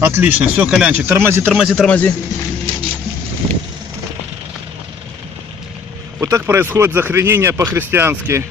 Отлично, все, Колянчик, тормози, тормози, тормози. Вот так происходит захоронение по-христиански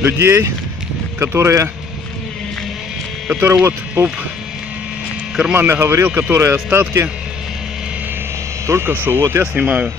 людей, которые, которые вот поп карманно говорил, которые остатки. Только что, вот я снимаю.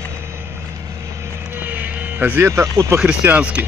Газета вот по-христиански.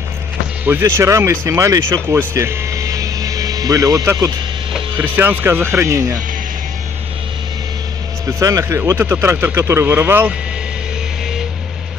Вот здесь вчера мы снимали еще кости. Были вот так вот христианское захоронение. Специально вот это трактор, который вырывал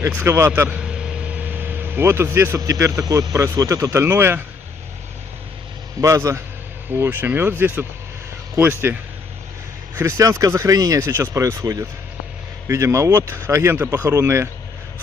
экскаватор. Вот, вот здесь вот теперь такое вот происходит. Это тальное база. В общем, и вот здесь вот кости. Христианское захоронение сейчас происходит. Видимо, вот агенты похоронные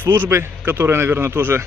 службы, которые, наверное, тоже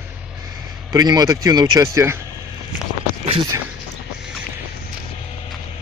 принимают активное участие.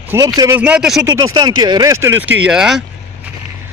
Хлопці, ви знаєте, що тут останки решти людські є, а?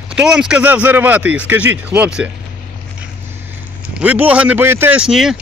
Хто вам сказав заривати їх? Скажіть, хлопці. Ви Бога не боїтесь, ні?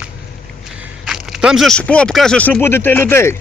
Там же ж поп каже, що будете людей.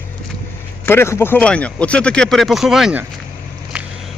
Перепоховання. Оце таке перепоховання.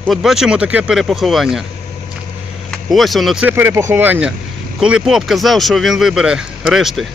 От бачимо таке перепоховання. Ось воно, це перепоховання. Коли поп казав, що він вибере решти.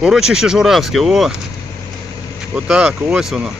Урочище Журавське, о. Отак, ось воно.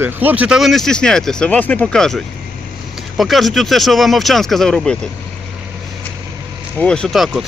Все. Хлопці, та ви не стісняйтеся, вас не покажуть. Покажуть оце, що вам Мовчан сказав робити. Ось отак от.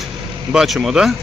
Бачимо, так? Да?